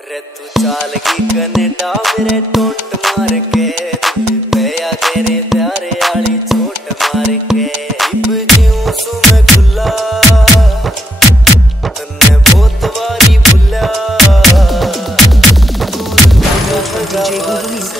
रे तू चाल गई कनेडा मेरे टोट मार के। पया पे आ तेरे प्यारे आली चोट मार के। इब जीऊं सु मैं खुला तन्ने बहुत बारी भुला।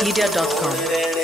DJGoogleMedia.com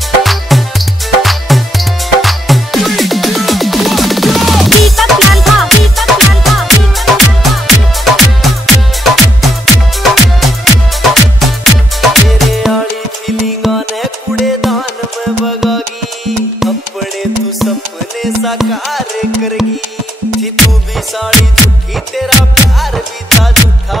बगागी। अपने तू सपने साकार करगी। थी तू भी साड़ी झूठी तेरा प्यार भी था झूठा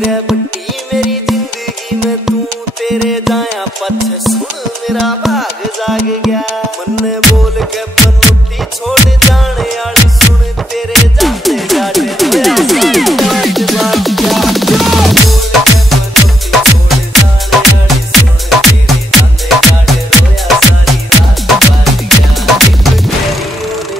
रे बट्टी मेरी ज़िंदगी में तू तेरे दाया पथ सुन मेरा भाग जाग गया। मन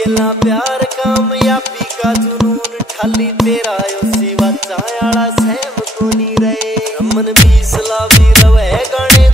गेला प्यार कामयाबी का जुनून, ठाली तेरा यो सिवा चायाला सैम कोनी रहे। रमन भी में भी की रवे गाने